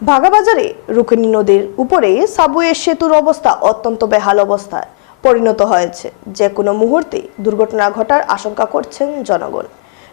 ভাগাবাজারে রুকিনী নদীর উপরে সাবওয়ে সেতুর অবস্থা অত্যন্ত বেহাল অবস্থায়। পরিণত হয়েছে যে কোনো মুহূর্তে দুর্ঘটনা ঘটার আশঙ্কা করছেন জনগণ।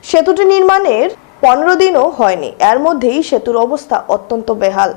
সেতুটি নির্মাণের পনেরো দিনও হয়নি, এর মধ্যেই সেতুর অবস্থা অত্যন্ত বেহাল।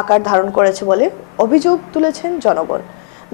আকার ধারণ করেছে বলে অভিযোগ তুলেছেন জনগণ।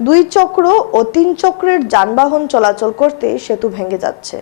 দুই চক্র ও তিন চক্রের যানবাহন চলাচল করতে সেতু ভেঙে যাচ্ছে।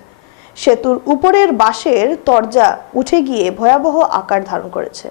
সেতুর উপরের বাঁশের তরজা উঠে গিয়ে ভয়াবহ আকার ধারণ করেছে।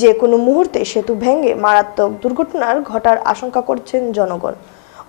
যে কোনো মুহূর্তে সেতু ভেঙে মারাত্মক দুর্ঘটনার ঘটার আশঙ্কা করছেন জনগণ।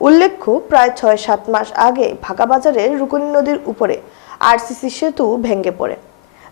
উল্লেখ্য, প্রায় ছয় সাত মাস আগে বাজারের রুকুনি নদীর উপরে আরসিসি সেতু ভেঙে পড়ে।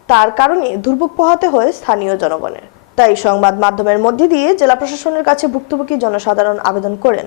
তার কারণে দুর্ভোগ পোহাতে হয় স্থানীয় জনগণের। তাই সংবাদ মাধ্যমের মধ্যে দিয়ে জেলা প্রশাসনের কাছে ভুক্তভোগী জনসাধারণ আবেদন করেন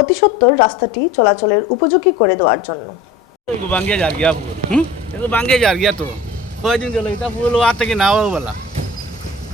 অতিসত্বর রাস্তাটি চলাচলের উপযোগী করে দেওয়ার জন্য। বাঙ্গে যার গিয়া তো। কয়দিন গেল? এটা ফুল থেকে নাও বলা।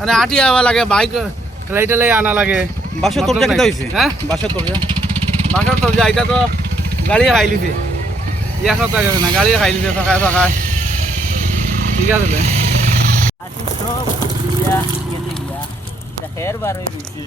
আরে আটি আওয়া লাগে বাইক ঠেলাই আনা লাগে। বাসা তোর জায়গা হয়েছে হ্যাঁ? বাসা তোর বাসার তোর যা এটা তো গাড়ি খাই লিছে। ইয়া সব থাকে না গাড়ি খাই লিছে ফাঁকায় ফাঁকায়। ঠিক আছে সব দিয়া। গেছে গিয়া খের বার হয়ে গেছে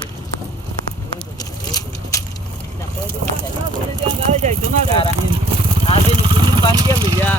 বাঙ্গে লইয়া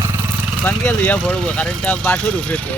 বাঙ্গে লইয়া ভরবো কারণ তা বাসুর উপরে তো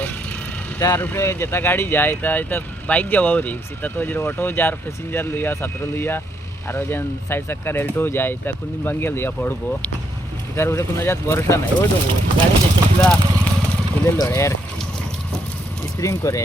তার উপরে যেটা গাড়ি যায় তা এটা বাইক যাওয়াও রিক্স এটা তো যে অটো যার প্যাসেঞ্জার লইয়া ছাত্র লইয়া আরও যেন সাইড চাক্কার এল্টো যায় তা কোনদিন বাঙ্গিয়া লইয়া পড়ব এটার উপরে কোনো জাত ভরসা নাই ওই তো গাড়ি দেখে কিবা খুলে লড়ে আর স্প্রিং করে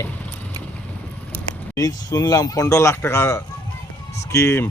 ব্রিজ শুনলাম পনেরো লাখ টাকা স্কিম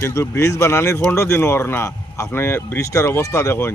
কিন্তু ব্রিজ বানানির ফন্ডও দিন ওর না আপনি ব্রিজটার অবস্থা দেখুন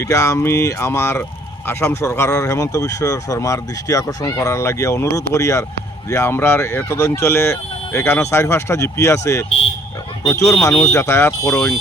এটা আমি আমার আসাম সরকারের হেমন্ত বিশ্ব শর্মার দৃষ্টি আকর্ষণ করার লাগিয়া অনুরোধ করি আর যে আমরা এতদ অঞ্চলে এখানে চার পাঁচটা জিপি আছে, প্রচুর মানুষ যাতায়াত করেন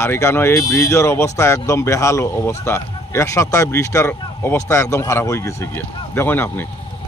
আর এখানে এই ব্রিজের অবস্থা একদম বেহাল অবস্থা। এক সপ্তাহে ব্রিজটার অবস্থা একদম খারাপ হয়ে গেছে গিয়ে। দেখেন আপনি।